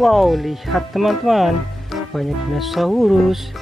Wow, lihat teman-teman, banyak dinosaurus.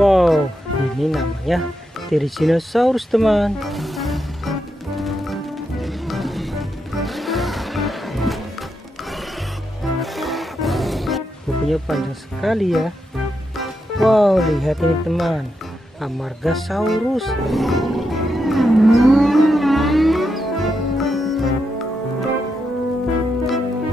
Wow, ini namanya Therizinosaurus teman. Kukunya panjang sekali ya. Wow, lihat ini teman, Amargasaurus.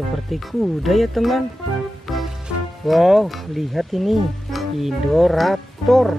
Seperti kuda ya teman. Wow lihat ini. Indoraptor.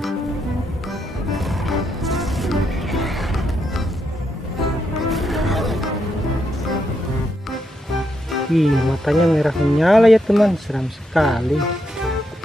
Wih matanya merah menyala ya teman. Seram sekali.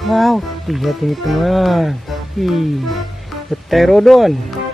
Wow lihat ini teman. Wih Pterodon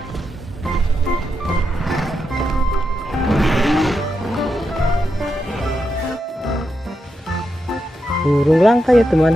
burung langka ya teman.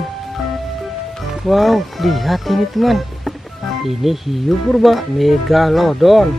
Wow lihat ini teman. Ini hiu purba megalodon.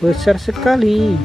Besar sekali.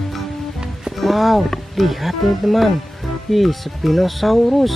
Wow lihat ini teman. Ih, Spinosaurus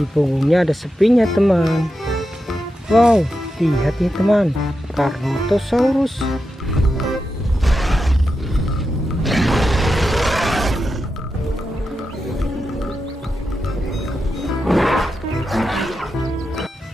di punggungnya ada sepinya teman. Wow lihat nih teman. Carnotosaurus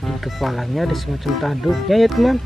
di kepalanya ada semacam tanduknya ya teman.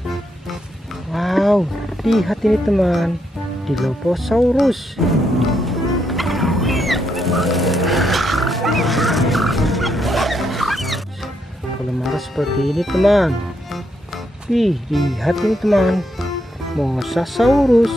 Wow lihat ini teman. Dilophosaurus seperti ini teman. Wih lihat ini teman. Mosasaurus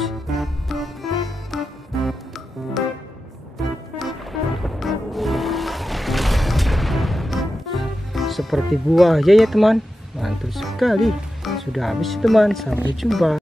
seperti buaya ya teman. Mantul sekali. Sudah habis teman. Sampai jumpa